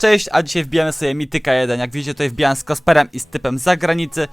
Cześć, a dzisiaj wbijamy sobie Mityka 1. Jak widzicie, tutaj wbijam z Kosperem i z typem z zagranicy.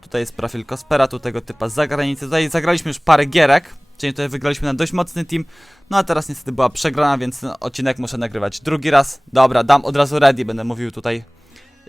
Tutaj jest profil Kospera, tu tego typa z zagranicy. Tutaj zagraliśmy już parę gierek, czyli tutaj wygraliśmy na dość mocny team. No a teraz niestety była przegrana, więc ten odcinek muszę nagrywać drugi raz. Dobra, dam od razu ready, będę mówił tutaj,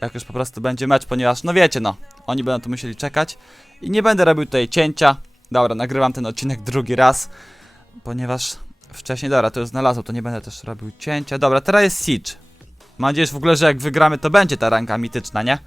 jak już po prostu będzie mecz, ponieważ, no wiecie, no, oni będą tu musieli czekać. I nie będę robił tutaj cięcia. Dobra, nagrywam ten odcinek drugi raz, ponieważ wcześniej, dobra, to już znalazłem, to nie będę też robił cięcia. Dobra, teraz jest Siege. Mam nadzieję, że w ogóle, że jak wygramy, to będzie ta ranka mityczna, nie?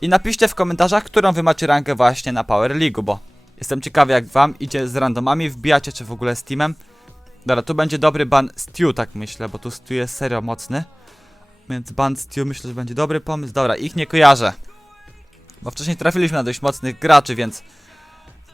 I napiszcie w komentarzach, którą wy macie rankę właśnie na Power League, bo jestem ciekawy, jak wam idzie z randomami, wbijacie, czy w ogóle z teamem. Dobra, tu będzie dobry ban Stew, tak myślę, bo tu Stew jest serio mocny. Więc ban Stew myślę, że będzie dobry pomysł. Dobra, ich nie kojarzę. Bo wcześniej trafiliśmy na dość mocnych graczy, więc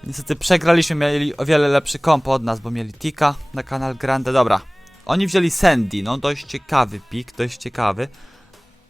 niestety przegraliśmy, mieli o wiele lepszy komp od nas, bo mieli Tika na kanal Grande. Dobra, oni wzięli Sandy, no dość ciekawy pik, dość ciekawy.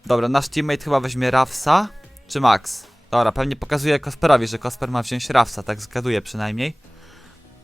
Dobra, nasz teammate chyba weźmie Rafsa, czy Max? Dobra, pewnie pokazuje Kosperowi, że Kosper ma wziąć Rafsa, tak zgaduję przynajmniej.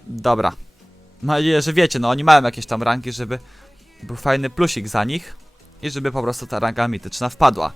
Dobra. Mam nadzieję, że wiecie, no oni mają jakieś tam ranki, żeby był fajny plusik za nich i żeby po prostu ta ranka mityczna wpadła.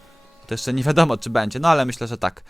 To jeszcze nie wiadomo, czy będzie, no ale myślę, że tak.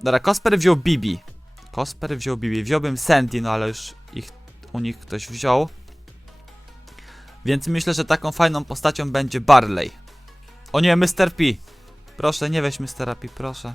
Dobra, Kosper wziął Bibi. Kosper wziął Bibi, wziąłbym Sandy, no ale już ich, u nich ktoś wziął. Więc myślę, że taką fajną postacią będzie Barley. O nie, Mr. P. Proszę, nie weź Mr. P, proszę.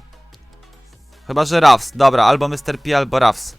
Chyba, że Ruffs. Dobra, albo Mr. P, albo Ruffs.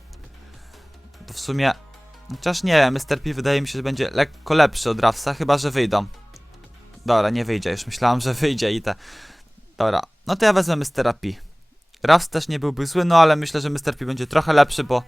To w sumie... Chociaż nie, Mr. P wydaje mi się, że będzie lekko lepszy od Ruffsa, chyba, że wyjdą. Dobra, nie wyjdzie, już myślałem, że wyjdzie i te... Dobra, no to ja wezmę Mr. P. Ruffs też nie byłby zły, no ale myślę, że Mr. P będzie trochę lepszy, bo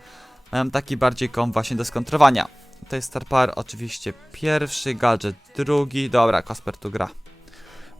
mam taki bardziej kom właśnie do skontrowania. To jest Star Power oczywiście pierwszy, gadżet drugi. Dobra, Kosper tu gra.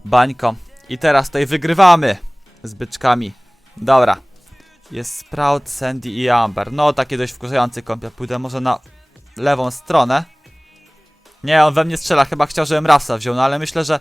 Bańko. I teraz tutaj wygrywamy z byczkami. Dobra. Jest Sprout, Sandy i Amber. No, takie dość wkurzający kąpiel. Pójdę może na lewą stronę. Nie, on we mnie strzela. Chyba chciał, żebym Rafsa wziął, no ale myślę, że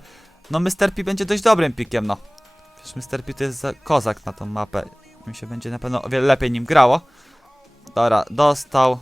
no Mr. P będzie dość dobrym pikiem, no. Wiesz, Mr. P to jest za- kozak na tą mapę. Mi się będzie na pewno o wiele lepiej nim grało. Dobra, dostał.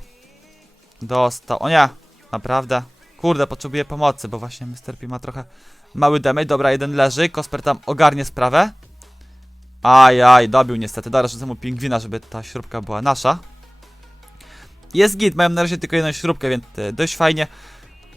Dostał. O nie! Naprawdę. Kurde, potrzebuję pomocy, bo właśnie Mr. P ma trochę mały damage. Dobra, jeden leży. Kosper tam ogarnie sprawę. Ajaj, dobił niestety. Dobra, rzucę mu pingwina, żeby ta śrubka była nasza. Jest git, mają na razie tylko jedną śrubkę, więc e, dość fajnie.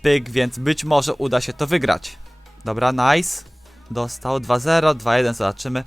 Pyk, więc być może uda się to wygrać. Dobra, nice. Dostał 2-0, 2-1, zobaczymy.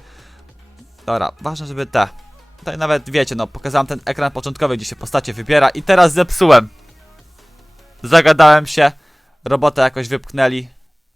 Dobra, ważne, żeby te. Tutaj nawet wiecie, no pokazałem ten ekran początkowy, gdzie się postacie wybiera i teraz zepsułem. Zagadałem się, robotę jakoś wypchnęli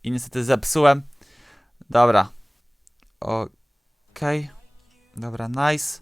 i niestety zepsułem. Dobra. Okej. Dobra, nice.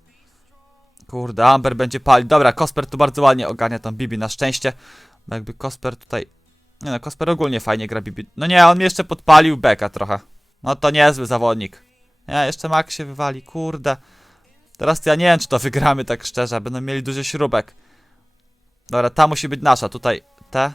Kurde, Amber będzie palić. Dobra, Kosper tu bardzo ładnie ogarnia tą Bibi na szczęście. Bo jakby Kosper tutaj... Nie no, Kosper ogólnie fajnie gra Bibi. No nie, on mnie jeszcze podpalił beka trochę. No to niezły zawodnik. Nie, jeszcze Max się wywali, kurde. Teraz ja nie wiem, czy to wygramy tak szczerze. Będą mieli dużo śrubek. Dobra, ta musi być nasza. Tutaj te.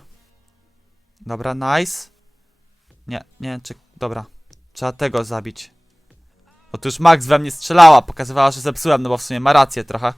Dobra, nice. Nie, nie czy... Dobra. Trzeba tego zabić. Otóż Max we mnie strzelała. Pokazywała, że zepsułem, no bo w sumie ma rację trochę.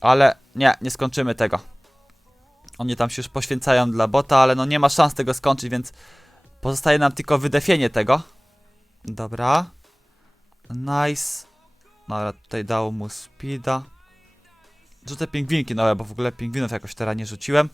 Ale nie, nie skończymy tego. Oni tam się już poświęcają dla bota, ale no nie ma szans tego skończyć, więc pozostaje nam tylko wydefienie tego. Dobra. Nice. Dobra, tutaj dał mu speeda. Rzucę pingwinki nowe, bo w ogóle pingwinów jakoś teraz nie rzuciłem.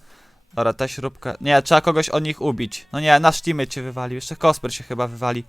Dobra, tę śrubkę. Nie, trzeba kogoś od nich ubić. No nie, nasz teammate się wywalił. Jeszcze Kosper się chyba wywali.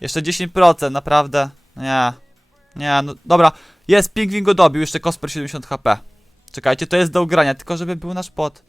Jeszcze 10%, naprawdę. Nie. Nie, no dobra. Jest, pingwin go dobił, jeszcze Kosper 70 HP. Czekajcie, to jest do ugrania, tylko żeby był nasz pot.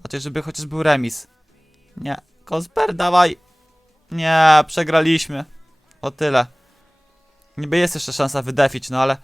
Znaczy, żeby chociaż był remis. Nie. Kosper, dawaj. Nie, przegraliśmy. O tyle. Niby jest jeszcze szansa wydefić, no ale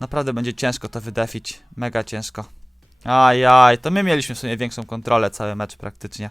naprawdę będzie ciężko to wydefić. Mega ciężko. Ajaj, to my mieliśmy w sumie większą kontrolę cały mecz praktycznie.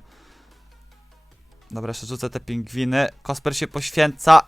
Dobra, jeszcze rzucę te pingwiny. Kosper się poświęca.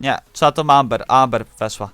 Nie, trzeba to Amber. Amber weszła.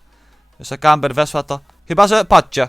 Jeszcze jak Amber weszła to... Chyba, że... Patrzcie.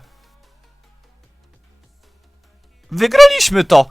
Wygraliśmy to!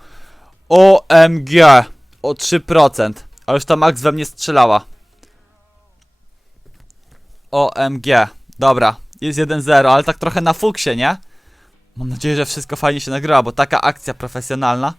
OMG! O 3%. A już ta Max we mnie strzelała. OMG. Dobra, jest 1-0, ale tak trochę na fuksie, nie? Mam nadzieję, że wszystko fajnie się nagrywa, bo taka akcja profesjonalna.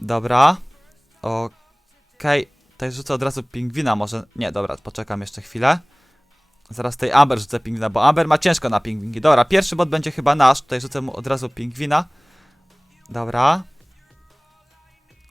Dobra. Okej. Tutaj rzucę od razu pingwina, może... Nie, dobra, poczekam jeszcze chwilę. Zaraz tej Amber rzucę pingwina, bo Amber ma ciężko na pingwinki. Dobra, pierwszy bot będzie chyba nasz. Tutaj rzucę mu od razu pingwina. Dobra.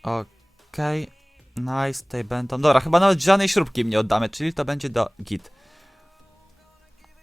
Okej. Nice, tutaj będą... Dobra, chyba nawet żadnej śrubki im nie oddamy, czyli to będzie do git.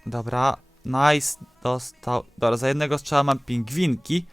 Dobra, nice, dostał... Dobra, za jednego strzała mam pingwinki,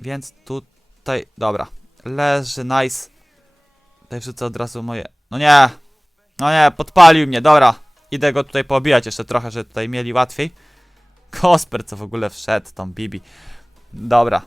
więc tutaj... Dobra, leży, nice. Tutaj wrzucę od razu moje... No nie! No nie, podpalił mnie, dobra. Idę go tutaj poobijać jeszcze trochę, żeby tutaj mieli łatwiej. Kosper, co w ogóle wszedł, tą Bibi. Dobra.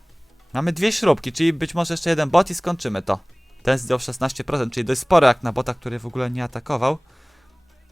Mamy dwie śrubki, czyli być może jeszcze jeden bot i skończymy to. Ten zdjął 16%, czyli dość sporo jak na bota, który w ogóle nie atakował.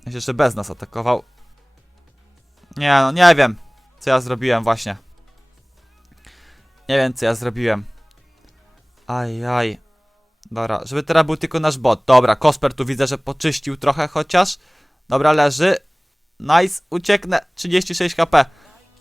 Że bez nas atakował. Nie no, nie wiem, co ja zrobiłem właśnie. Nie wiem, co ja zrobiłem. Aj, aj. Dobra, żeby teraz był tylko nasz bot. Dobra, Kosper tu widzę, że poczyścił trochę chociaż. Dobra, leży. Nice, ucieknę. 36 HP.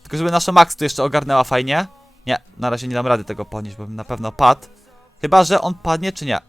Tylko żeby nasza Max tu jeszcze ogarnęła fajnie. Nie, na razie nie dam rady tego podnieść, bo bym na pewno padł. Chyba, że on padnie, czy nie?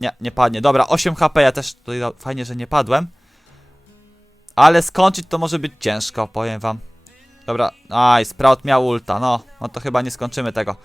Nie, nie padnie. Dobra, 8 HP, ja też tutaj fajnie, że nie padłem. Ale skończyć to może być ciężko, powiem wam. Dobra, aj, Sprout miał ulta, no. No to chyba nie skończymy tego.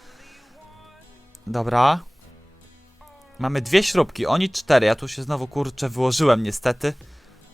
Dobra. Mamy dwie śrubki, oni cztery. Ja tu się znowu kurczę wyłożyłem niestety.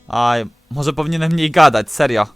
Aj, może powinienem mniej gadać, serio.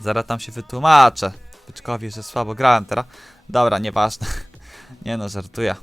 Zaraz tam się wytłumaczę. Byczkowi, że słabo grałem teraz. Dobra, nieważne. Nie no, żartuję.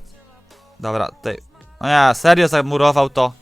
Dobra, tutaj. No ja, serio zamurował to.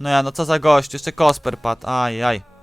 No ja, no co za gość, jeszcze Kosper padł. Aj, aj.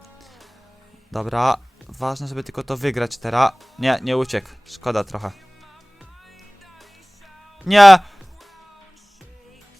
Dobra, ważne, żeby tylko to wygrać teraz. Nie, nie uciekł. Szkoda trochę. Nie!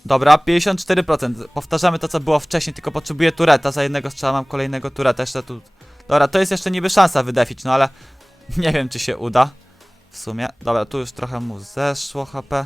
Dobra, 54%. Powtarzamy to, co było wcześniej, tylko potrzebuję tureta. Za jednego strzała mam kolejnego tureta. Jeszcze tu... Dobra, to jest jeszcze niby szansa wydefić, no ale nie wiem, czy się uda. W sumie. Dobra, tu już trochę mu zeszło HP.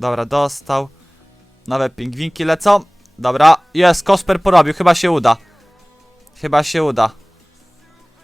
Dobra, dostał. Nowe pingwinki lecą. Dobra, jest, Kosper porobił, chyba się uda. Chyba się uda.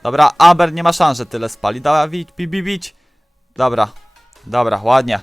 Dobra, Aber nie ma szans, że tyle spali. Dobra, bić, bić. Dobra, dobra, ładnie.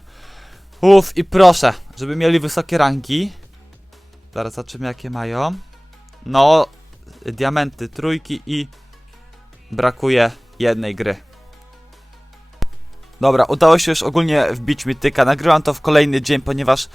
Uff, i proszę, żeby mieli wysokie rangi. Zaraz zobaczymy, jakie mają. No, diamenty, trójki i brakuje jednej gry. Dobra, udało się już ogólnie wbić mityka. Nagrywam to w kolejny dzień, ponieważ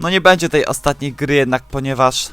no nie będzie tej ostatniej gry jednak, ponieważ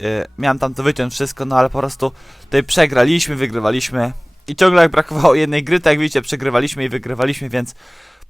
yy, miałem tam to wyciąć wszystko, no ale po prostu tutaj przegraliśmy, wygrywaliśmy i ciągle jak brakowało jednej gry, tak jak widzicie, przegrywaliśmy i wygrywaliśmy, więc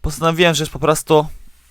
postanowiłem, że po prostu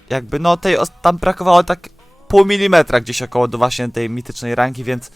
jakby no tej tam brakowało tak pół milimetra gdzieś około do właśnie tej mitycznej rangi, więc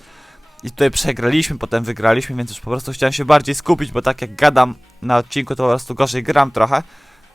i tutaj przegraliśmy, potem wygraliśmy, więc już po prostu chciałem się bardziej skupić, bo tak jak gadam na odcinku, to po prostu gorzej gram trochę.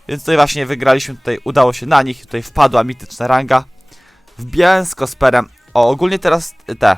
Więc tutaj właśnie wygraliśmy, tutaj udało się na nich, tutaj wpadła mityczna ranga. Wbijałem z Kosperem. O, ogólnie teraz te.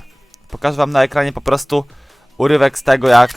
Pokażę wam na ekranie po prostu urywek z tego, jak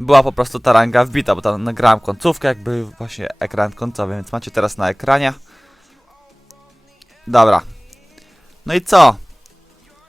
była po prostu ta ranga wbita, bo tam nagrałem końcówkę, jakby właśnie ekran końcowy, więc macie teraz na ekranie. Dobra. No i co?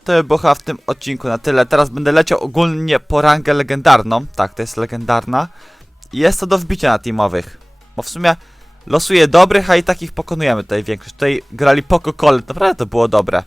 To by było chyba w tym odcinku na tyle. Teraz będę leciał ogólnie po rangę legendarną. Tak, to jest legendarna. I jest to do wbicia na teamowych. Bo w sumie losuję dobrych, a i takich pokonujemy tutaj większość. Tutaj grali Poco Colet, naprawdę to było dobre.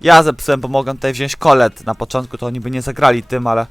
Ja zepsułem, bo mogłem tutaj wziąć Colet. Na początku to oni by nie zagrali tym, ale...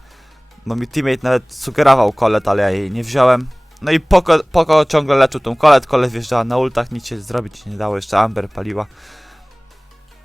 Bo mi teammate nawet sugerował Colet, ale ja jej nie wziąłem. No i Poco, Poco ciągle leczył tą Colet, Colet wjeżdżała na ultach, nic się zrobić nie dało, jeszcze Amber paliła.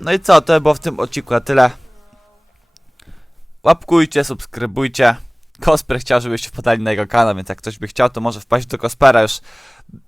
No i co, to by było w tym odcinku na tyle. Łapkujcie, subskrybujcie. Kosper chciał, żebyście wpadali na jego kanał, więc jak ktoś by chciał, to może wpaść do Kospera, już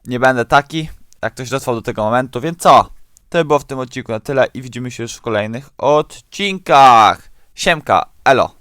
nie będę taki, jak ktoś dotrwał do tego momentu, więc co? To by było w tym odcinku na tyle i widzimy się już w kolejnych odcinkach. Siemka, elo.